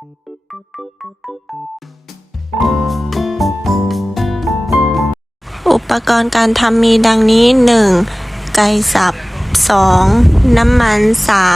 อุปกรณ์การทำมีดังนี้ 1. ไก่สับ 2. น้ำมัน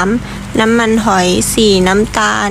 3. น้ำมันหอย 4. น้ำตาล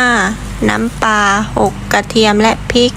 5. น้ำปลา 6. กระเทียมและพริก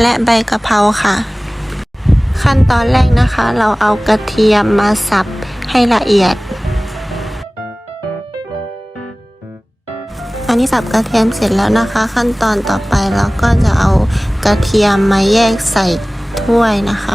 และใบกะเพราค่ะ ขั้นตอนแรกนะคะ เราเอากระเทียมมาสับให้ละเอียด นี้สับกระเทียมเสร็จแล้วนะคะ ขั้นตอนต่อไปเราก็จะเอากระเทียมมาแยกใส่ถ้วยนะคะ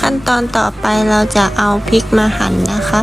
ขั้นตอนต่อไปเราจะเอาพริกมาหั่นนะคะ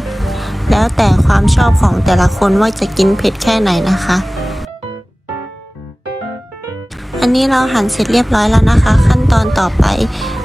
แล้วแต่ความชอบของแต่ละคนว่าจะกินเผ็ดแค่ไหนนะคะ อันนี้เราหั่นเสร็จเรียบร้อยแล้วนะคะ ขั้นตอนต่อไป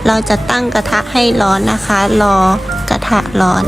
เราจะตั้งกระทะให้ร้อนนะคะ รอกระทะร้อน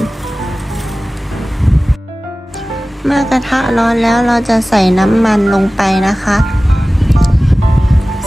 เมื่อกระทะร้อนแล้วเราจะใส่น้ำมันลงไปนะคะ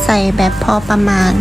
ใส่แบบพอประมาณ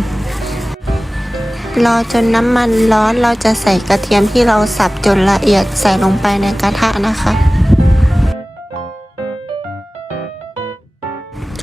รอจนน้ำมันร้อนเราจะใส่กระเทียมที่เราสับจนละเอียดใส่ลงไปในกระทะนะคะ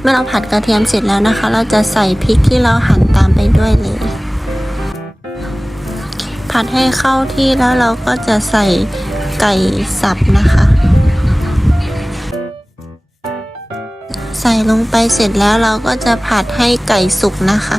เมื่อเราผัดกระเทียมเสร็จแล้วนะคะ เราจะใส่พริกที่เราหั่นตามไปด้วยเลย ผัดให้เข้าที่แล้วเราก็จะใส่ไก่สับนะคะ ใส่ลงไปเสร็จแล้วเราก็จะผัดให้ไก่สุกนะคะ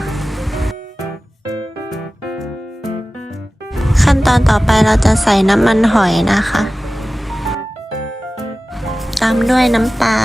ขั้นตอนต่อไปเราจะใส่น้ำมันหอยนะคะตามด้วยน้ำปลา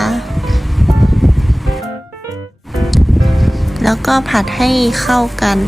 แล้วก็ผัดให้เข้ากัน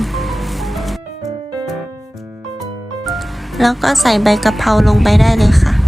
แล้วก็ใส่ใบกะเพราลงไปได้เลยค่ะ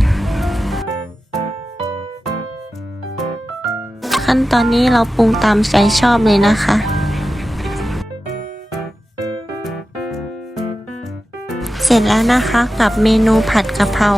ขั้นตอนนี้เราปรุงตามใจชอบเลยนะคะ เสร็จแล้วนะคะกับเมนูผัดกะเพรา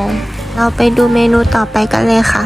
เราไปดูเมนูต่อไปกันเลยค่ะ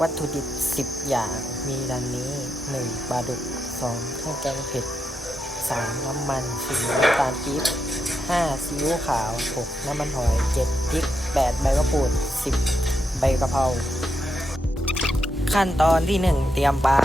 วัตถุดิบ 10 อย่างมีดังนี้ 1. ปลาดุก 2. เครื่องแกงเผ็ด 3. น้ำมัน 4. น้ำตาลปี๊บ 5. ซีอิ๊วขาว 6. น้ำมันหอย 7. พริก 8. ใบมะกรูด 10. ใบกะเพราขั้นตอนที่ 1 เตรียมปลา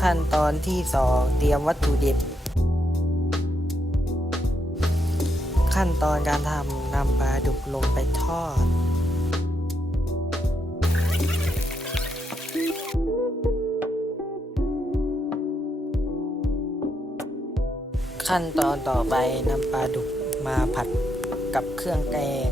ขั้นตอนที่ 2 เตรียมวัตถุดิบ ขั้นตอนการทำนำปลาดุกลงไปทอด ขั้นตอนต่อไปนำปลาดุกมาผัดกับเครื่องแกง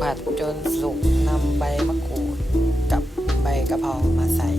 ผัดจนสุกนำใบมะกรูดกับใบกะเพรามาใส่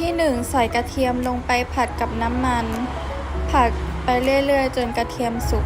ที่ 1 ใส่กระเทียมลงไปผัดกับน้ำมัน ผัดไปเรื่อยๆ จนกระเทียมสุก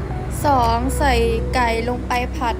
2. ใส่ไก่ลงไปผัด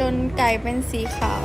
จนไก่เป็นสีขาว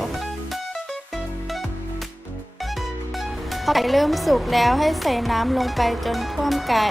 พอไก่เริ่มสุกแล้วให้ใส่น้ำลงไปจนท่วมไก่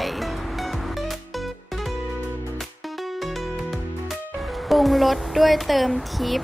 ปรุงรสด้วยเติมทิป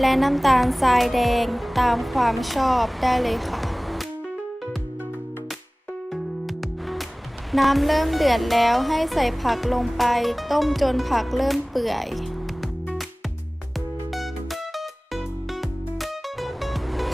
และน้ำตาลทรายแดงตามความชอบได้เลยค่ะ น้ำเริ่มเดือดแล้วให้ใส่ผักลงไปต้มจนผักเริ่มเปื่อย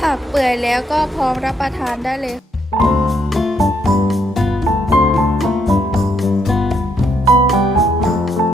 ผักเปื่อยแล้วก็พร้อมรับประทานได้เลย